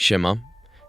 Siema.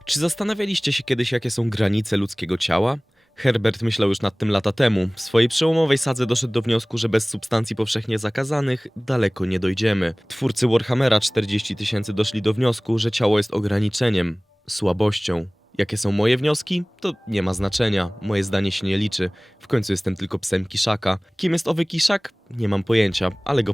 Czy zastanawialiście się kiedyś, jakie są granice ludzkiego ciała? Herbert myślał już nad tym lata temu. W swojej przełomowej sadze doszedł do wniosku, że bez substancji powszechnie zakazanych daleko nie dojdziemy. Twórcy Warhammera 40 tysięcy doszli do wniosku, że ciało jest ograniczeniem, słabością. Jakie są moje wnioski? To nie ma znaczenia. Moje zdanie się nie liczy. W końcu jestem tylko psem Kiszaka. Kim jest owy Kiszak? Nie mam pojęcia, ale go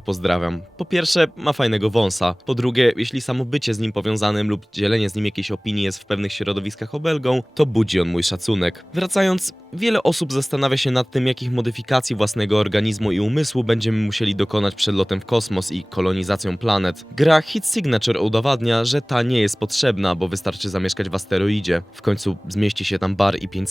pozdrawiam. Po pierwsze, ma fajnego wąsa. Po drugie, jeśli samo bycie z nim powiązanym lub dzielenie z nim jakiejś opinii jest w pewnych środowiskach obelgą, to budzi on mój szacunek. Wracając, wiele osób zastanawia się nad tym, jakich modyfikacji własnego organizmu i umysłu będziemy musieli dokonać przed lotem w kosmos i kolonizacją planet. Gra Hit Signature udowadnia, że ta nie jest potrzebna, bo wystarczy zamieszkać w asteroidzie. W końcu zmieści się tam bar i pięć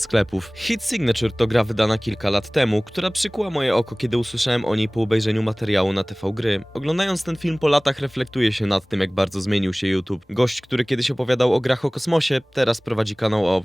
sklepów. Hit Signature to gra wydana kilka lat temu, która przykuła moje oko, kiedy usłyszałem o niej po obejrzeniu materiału na TV Gry. Oglądając ten film po latach reflektuje się nad tym, jak bardzo zmienił się YouTube. Gość, który kiedyś opowiadał o grach o kosmosie, teraz prowadzi kanał o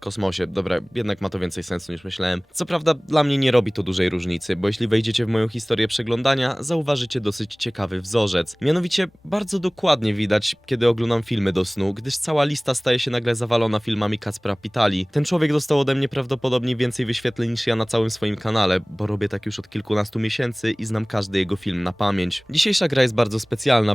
kosmosie. Dobra, jednak ma to więcej sensu niż myślałem. Co prawda, dla mnie nie robi to dużej różnicy, bo jeśli wejdziecie w moją historię przeglądania, zauważycie dosyć ciekawy wzorzec. Mianowicie, bardzo dokładnie widać, kiedy oglądam filmy do snu, gdyż cała lista staje się nagle zawalona filmami Kacpra Pitali. Ten człowiek dostał ode mnie prawdopodobnie więcej wyświetleń niż ja na całym swoim kanale, bo robię tak już od kilkunastu miesięcy i znam każdy jego film na pamięć. Dzisiejsza gra jest bardzo specjalna,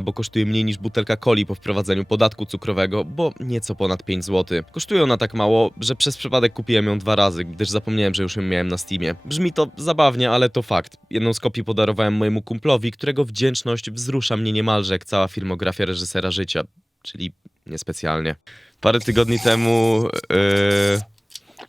bo kosztuje mniej niż butelka coli po wprowadzeniu podatku cukrowego, bo nieco ponad 5 zł. Kosztuje ona tak mało, że przez przypadek kupiłem ją dwa razy, gdyż zapomniałem, że już ją miałem na Steamie. Brzmi to zabawnie, ale to fakt. Jedną z kopii podarowałem mojemu kumplowi, którego wdzięczność wzrusza mnie niemalże jak cała filmografia reżysera życia, czyli niespecjalnie. Parę tygodni temu yy,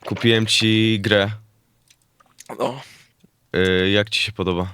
kupiłem ci grę. No, Yy, jak ci się podoba?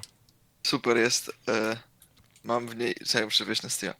super jest. E, mam w niej. Ja muszę na Steam.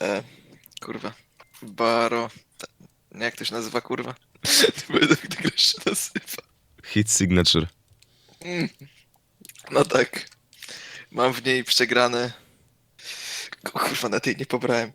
E, kurwa. Baro. ta- jak to się nazywa, kurwa? Nie będę jak ta gra się nazywa. Hit Signature. Mm. No tak. Mam w niej przegrane. Ku- Kurwa, na tej nie pobrałem.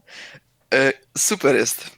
E, super jest.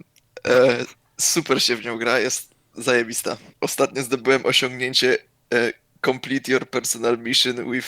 E, super się w nią gra, jest zajebista. Ostatnio zdobyłem osiągnięcie e, Complete your personal mission with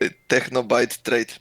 e, Technobyte Trade.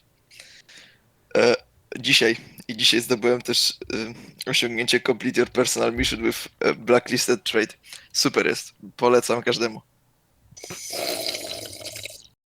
E, dzisiaj. I dzisiaj zdobyłem też e, osiągnięcie Complete your personal mission with e, Blacklisted Trade. Super jest. Polecam każdemu.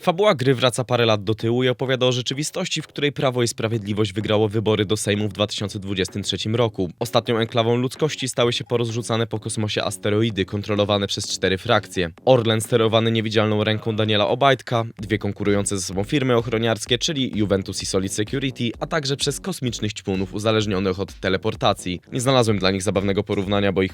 Fabuła gry wraca parę lat do tyłu i opowiada o rzeczywistości, w której Prawo i Sprawiedliwość wygrało wybory do Sejmu w 2023 roku. Ostatnią enklawą ludzkości stały się porozrzucane po kosmosie asteroidy kontrolowane przez cztery frakcje. Orlen sterowany niewidzialną ręką Daniela Obajtka, dwie konkurujące ze sobą firmy ochroniarskie, czyli Juventus i Solid Security, a także przez kosmicznych ćpunów uzależnionych od teleportacji. Nie znalazłem dla nich zabawnego porównania, bo ich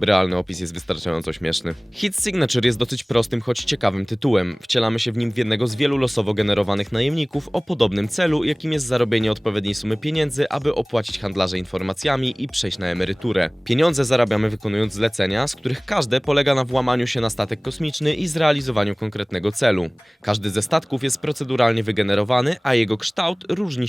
realny opis jest wystarczająco śmieszny. Hit Signature jest dosyć prostym, choć ciekawym tytułem. Wcielamy się w nim w jednego z wielu losowo generowanych najemników o podobnym celu, jakim jest zarobienie odpowiedniej sumy pieniędzy, aby opłacić handlarze informacjami i przejść na emeryturę. Pieniądze zarabiamy wykonując zlecenia, z których każde polega na włamaniu się na statek kosmiczny i zrealizowaniu konkretnego celu. Każdy ze statków jest proceduralnie wygenerowany, a jego kształt różni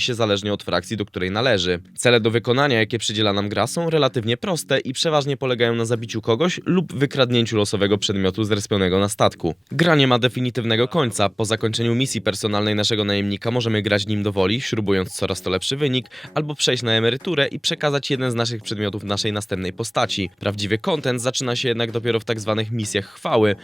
się zależnie od frakcji, do której należy. Cele do wykonania, jakie przydziela nam gra, są relatywnie proste i przeważnie polegają na zabiciu kogoś lub wykradnięciu losowego przedmiotu zrespionego na statku. Gra nie ma definitywnego końca. Po zakończeniu misji personalnej naszego najemnika możemy grać nim do woli, śrubując coraz to lepszy wynik, albo przejść na emeryturę i przekazać jeden z naszych przedmiotów naszej następnej postaci. Prawdziwy content zaczyna się jednak dopiero w tak zwanych misjach chwały,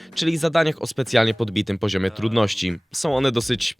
czyli zadaniach o specjalnie podbitym poziomie trudności. Są one dosyć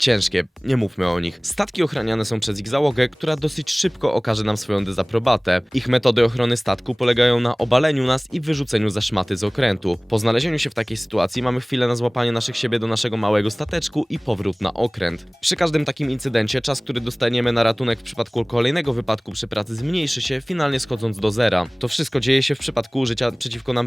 ciężkie, nie mówmy o nich. Statki ochraniane są przez ich załogę, która dosyć szybko okaże nam swoją dezaprobatę. Ich metody ochrony statku polegają na obaleniu nas i wyrzuceniu za szmaty z okrętu. Po znalezieniu się w takiej sytuacji mamy chwilę na złapanie naszych siebie do naszego małego stateczku i powrót na okręt. Przy każdym takim incydencie czas, który dostaniemy na ratunek w przypadku kolejnego wypadku przy pracy zmniejszy się, finalnie schodząc do zera. To wszystko dzieje się w przypadku użycia przeciwko nam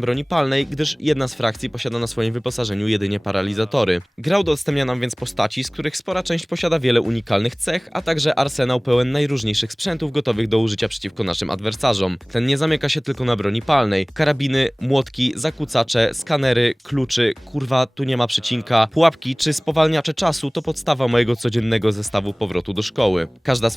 broni palnej, gdyż jedna z frakcji posiada na swoim wyposażeniu jedynie paralizatory. Gra udostępnia nam więc postaci, z których spora część posiada wiele unikalnych cech, a także arsenał pełen najróżniejszych sprzętów gotowych do użycia przeciwko naszym adwersarzom. Ten nie zamyka się tylko na broni palnej. Karabiny, młotki, zakłócacze, skanery, kluczy, kurwa, tu nie ma przecinka, pułapki czy spowalniacze czasu to podstawa mojego codziennego zestawu powrotu do szkoły. Każda z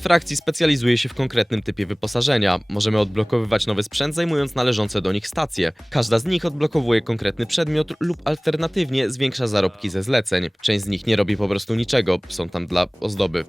frakcji specjalizuje się w konkretnym typie wyposażenia. Możemy odblokowywać nowy sprzęt zajmując należące do nich stacje. Każda z nich odblokowuje konkretny przedmiot lub alternatywnie zwiększa zarobki ze zleceń. Część z nich nie robi po prostu niczego, są tam dla ozdoby.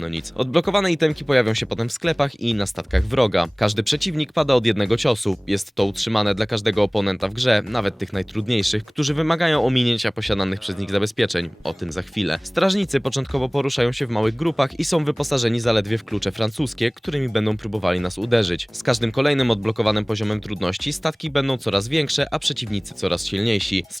No nic. Odblokowane itemki pojawią się potem w sklepach i na statkach wroga. Każdy przeciwnik pada od jednego ciosu. Jest to utrzymane dla każdego oponenta w grze, nawet tych najtrudniejszych, którzy wymagają ominięcia posiadanych przez nich zabezpieczeń. O tym za chwilę. Strażnicy początkowo poruszają się w małych grupach i są wyposażeni zaledwie w klucze francuskie, którymi będą próbowali nas uderzyć. Z każdym kolejnym odblokowanym poziomem trudności statki będą coraz większe, a przeciwnicy coraz silniejsi. Z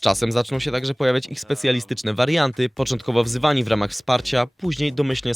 czasem zaczną się także pojawiać ich specjalistyczne warianty, początkowo wzywani w ramach wsparcia, później domyślnie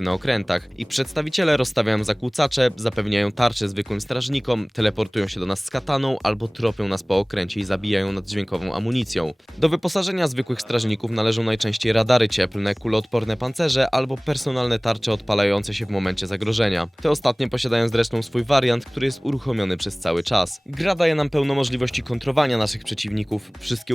na okrętach. Ich przedstawiciele rozstawiają zakłócacze, zapewniają tarcze zwykłym strażnikom, teleportują się do nas z kataną albo tropią nas po okręcie i zabijają naddźwiękową amunicją. Do wyposażenia zwykłych strażników należą najczęściej radary cieplne, kuloodporne pancerze albo personalne tarcze odpalające się w momencie zagrożenia. Te ostatnie posiadają zresztą swój wariant, który jest uruchomiony przez cały czas. Gra daje nam pełno możliwości kontrowania naszych przeciwników. Wszystkie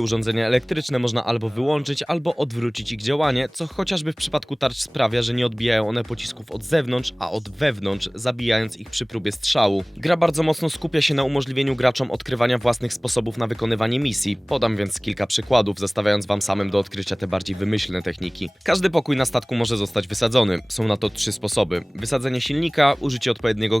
urządzenia elektryczne można albo wyłączyć, albo odwrócić ich działanie, co chociażby w przypadku tarcz sprawia, że nie odbijają one pocisków od zewnątrz, a od wewnątrz, zabijając ich przy próbie strzału. Gra bardzo mocno skupia się na umożliwieniu graczom odkrywania własnych sposobów na wykonywanie misji. Podam więc kilka przykładów, zostawiając wam samym do odkrycia te bardziej wymyślne techniki. Każdy pokój na statku może zostać wysadzony. Są na to trzy sposoby: wysadzenie silnika, użycie odpowiedniego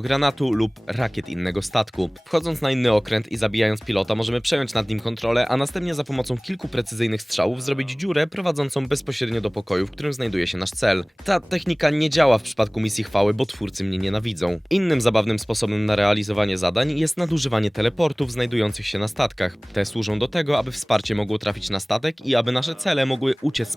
granatu lub rakiet innego statku. Wchodząc na inny okręt i zabijając pilota, możemy przejąć nad nim kontrolę, a następnie za pomocą kilku precyzyjnych strzałów zrobić dziurę prowadzącą bezpośrednio do pokoju, w którym znajduje się nasz cel. Ta technika nie działa w przypadku misji chwały, bo twórcy mnie nienawidzą. Innym zabawnym sposobem na realizowanie zadań jest nadużywanie teleportów znajdujących się na statkach. Te służą do tego, aby wsparcie mogło trafić na statek i aby nasze cele mogły uciec z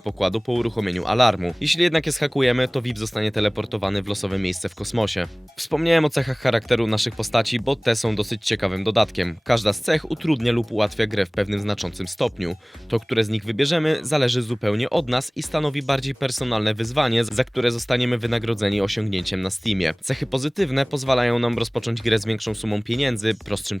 pokładu po uruchomieniu alarmu. Jeśli jednak je schakujemy, to VIP zostanie teleportowany w losowe miejsce w kosmosie. Wspomniałem o cechach charakteru naszych postaci, bo te są dosyć ciekawym dodatkiem. Każda z cech utrudnia lub ułatwia grę w pewnym znaczącym stopniu. To, które z nich wybierzemy, zależy zupełnie od nas i stanowi bardziej personalne wyzwanie, za które zostaniemy wynagrodzeni osiągnięciem na Steamie. Cechy pozytywne pozwalają nam rozpocząć grę z większą sumą pieniędzy, prostszym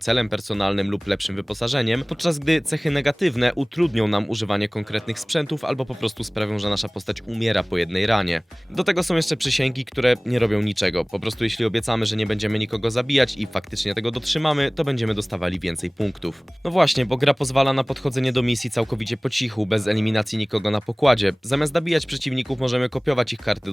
celem personalnym lub lepszym wyposażeniem, podczas gdy cechy negatywne utrudnią nam używanie konkretnych sprzętów albo po prostu sprawią, że nasza postać umiera po jednej ranie. Do tego są jeszcze przysięgi, które nie robią niczego. Po prostu jeśli obiecamy, że nie będziemy nikogo zabijać i faktycznie tego dotrzymamy, to będziemy dostawali więcej punktów. No właśnie, bo gra pozwala na podchodzenie do misji całkowicie po cichu, bez eliminacji nikogo na pokładzie. Zamiast zabijać przeciwników, możemy kopiować ich karty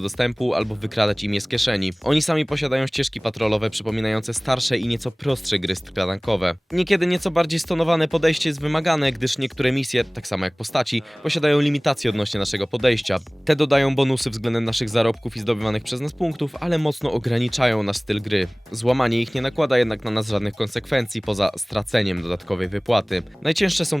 dostępu albo wykradać im je z kieszeni. Oni sami posiadają ścieżki patrolowe przypominające starsze i nieco prostsze gry skradankowe. Niekiedy nieco bardziej stonowane podejście jest wymagane, gdyż niektóre misje, tak samo jak postaci, posiadają limitacje odnośnie naszego podejścia. Te dodają bonusy względem naszych zarobków i zdobywanych przez nas punktów, ale mocno ograniczają nasz styl gry. Złamanie ich nie nakłada jednak na nas żadnych konsekwencji poza straceniem dodatkowej wypłaty. Najcięższe są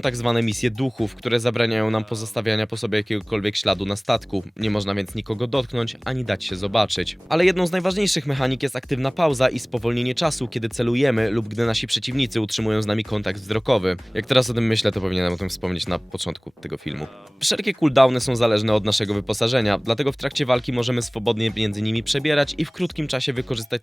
tak zwane misje duchów, które zabraniają nam pozostawiania po sobie jakiegokolwiek śladu na statku. Nie można więc nikogo dotknąć ani dać się zobaczyć. Ale jedną z najważniejszych mechanik jest aktywna pauza i spowolnienie czasu, kiedy celujemy lub gdy nasi przeciwnicy utrzymują z nami kontakt wzrokowy. Jak teraz o tym myślę, to powinienem o tym wspomnieć na początku tego filmu. Wszelkie cooldowny są zależne od naszego wyposażenia, dlatego w trakcie walki możemy swobodnie między nimi przebierać i w krótkim czasie wykorzystać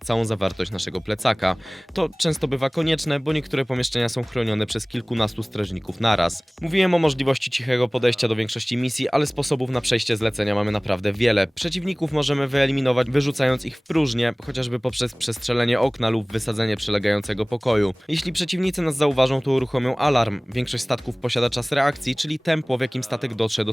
całą zawartość naszego plecaka. To często bywa konieczne, bo niektóre pomieszczenia są chronione przez kilkunastu strażników naraz. Mówiłem o możliwości cichego podejścia do większości misji, ale sposobów na przejście zlecenia mamy naprawdę wiele. Przeciwników możemy wyeliminować wyrzucając ich w próżnię, chociażby poprzez przestrzelenie okna lub wysadzenie przylegającego pokoju. Jeśli przeciwnicy nas zauważą, to uruchomią alarm. Większość statków posiada czas reakcji, czyli tempo, w jakim statek dotrze do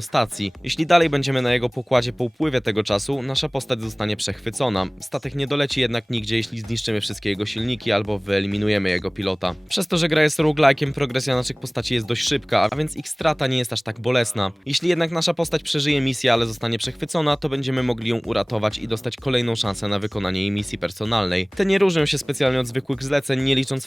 stacji. Jeśli dalej będziemy na jego pokładzie po upływie tego czasu, nasza postać zostanie przechwycona. Statek nie doleci jednak nigdzie, jeśli zniszczymy wszystkie jego silniki albo wyeliminujemy jego pilota. Przez to, że gra jest roguelike'iem, progresja naszych postaci jest dość szybka, a więc ich strata nie jest aż tak bolesna. Jeśli jednak nasza postać przeżyje misję, ale zostanie przechwycona, to będziemy mogli ją uratować i dostać kolejną szansę na wykonanie jej misji personalnej. Te nie różnią się specjalnie od zwykłych zleceń, nie licząc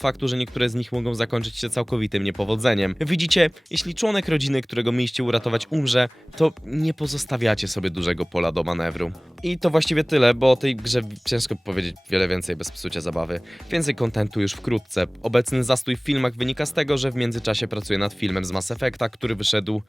faktu, że niektóre z nich mogą zakończyć się całkowitym niepowodzeniem. Widzicie, jeśli członek rodziny, którego mieliście uratować, umrze, to nie pozostawiacie sobie dużego pola do manewru. I to właściwie tyle, bo o tej grze ciężko powiedzieć wiele więcej bez psucia zabawy. Więcej kontentu już wkrótce. Obecny zastój w filmach wynika z tego, że w międzyczasie pracuję nad filmem z Mass Effecta, który wyszedł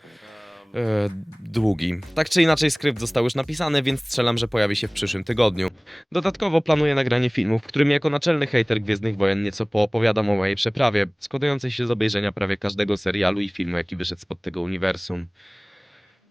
długi. Tak czy inaczej skrypt został już napisany, więc strzelam, że pojawi się w przyszłym tygodniu. Dodatkowo planuję nagranie filmu, w którym jako naczelny hater Gwiezdnych Wojen nieco poopowiadam o mojej przeprawie, składającej się z obejrzenia prawie każdego serialu i filmu, jaki wyszedł spod tego uniwersum.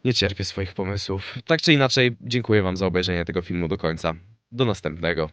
Nie cierpię swoich pomysłów. Tak czy inaczej, dziękuję wam za obejrzenie tego filmu do końca. Do następnego.